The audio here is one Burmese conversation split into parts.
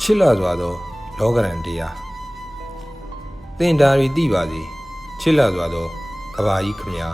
ချစ်လာစွာသောလောကရန်တရားတင်တာရီတိပါစေချစ်လာစွာသောကဘာကြီးခမညာ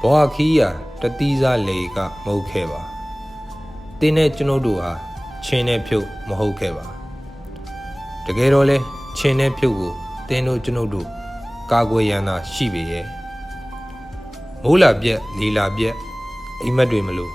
ဘဝခီးရတတိစားလေကမဟုတ်ခဲ့ပါတင်းနဲ့ကျွန်ုပ်တို့ဟာချင်းနဲ့ဖြုတ်မဟုတ်ခဲ့ပါတကယ်တော့လဲချင်းနဲ့ဖြုတ်ကိုတင်းတို့ကျွန်ုပ်တို့ကာကွယ်ရန်သာရှိပေရဲ့မိုးလာပြက်လေလာပြက်အိမ်မက်တွေမလို့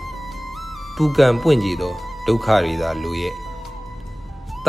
ပူကံပွင့်ကြည်သောဒုက္ခတွေသာလိုရဲ့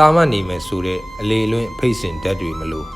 တာမနေမယ်ဆိုတဲ့အလေလွင့်အဖိတ်စင်ဓာတ်တွေမလို့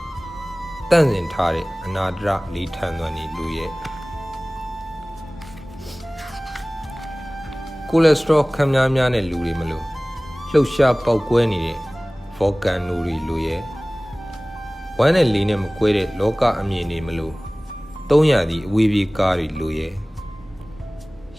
တန့်စင်ထားတဲ့အနာဒရလေးထန်သွန်နေလူရဲ့ကိုလက်စထရောခံများများနဲ့လူတွေမလို့လှုပ်ရှားပေါက်ကွဲနေတဲ့ဗော်ကန်နိုတွေလူရဲ့ဝမ်းနဲ့လေးနဲ့မကွဲတဲ့လောကအမြင်တွေမလို့300ဒီအဝေးပြေးကားတွေလူရဲ့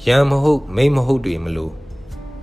ရံမဟုတ်မိတ်မဟုတ်တွေမလို့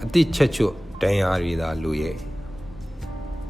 အတိချက်ချွတ်တန်ရာတွေသာလူရဲ့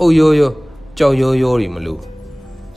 အုတ်ရိုးရိုးကြောက်ရိုးရိုးတွေမလို့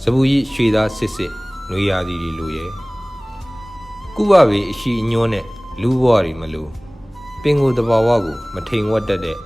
စပူကြီးရွှေသားစစ်စစ်နွေရာသီတွေလိုရဲ့ကုဘဘေအရှိအညွန်းနဲ့လူဘဝတွေမလို့ပင်ကိုယ်တဘာဝကိုမထိန်ဝတ်တတ်တဲ့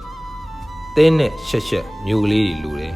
တဲနဲ့ရှက်ရှက်မျိုးကလေးတွေလိုတယ်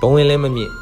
ဘုံဝင်လည်းမမြင့်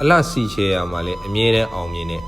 အလှစီချေရမှာလည်းအမြဲတမ်းအောင်မြင်တဲ့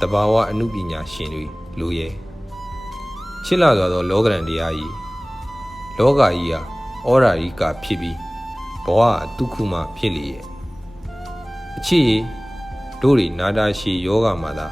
တဘာဝအမှုပညာရှင်တွေလိုရဲ့ချစ်လာစွာသောလောကရန်တရားကြီးလောကကြီးဟာဩရာကြီးကဖြစ်ပြီး ဘဝအတုခုမှဖြစ်လေရဲ့အချစ်ရတို့တွေနာတာရှိယောဂမှာသာ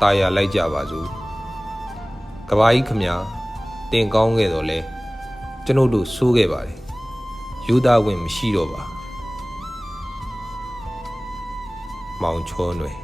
တာယာလိုက်ကြပါစို့ကဘာကြီးခမညာတင်ကောင်းခဲ့တော့လဲကျွန်ုပ်တို့စိုးခဲ့ပါတယ်ယူသားဝင်မရှိတော့ပါမောင်ချောနွယ်